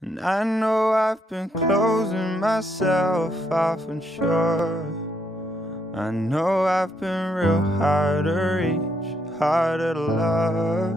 And I know I've been closing myself off and sure. I know I've been real hard to reach, harder to love.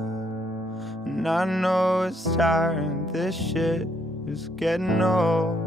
And I know it's tiring, this shit is getting old.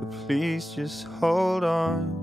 But please just hold on.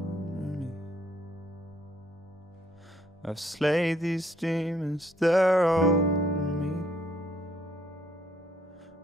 I've slayed these demons, they're old.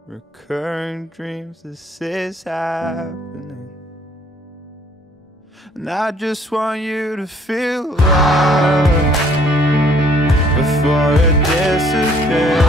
Recurring dreams, this is happening. And I just want you to feel love before it disappears.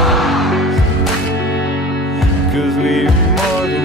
Cause we are more than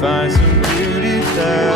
find some beauty there.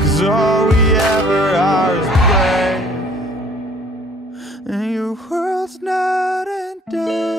Cause all we ever are is gray. And your world's not ending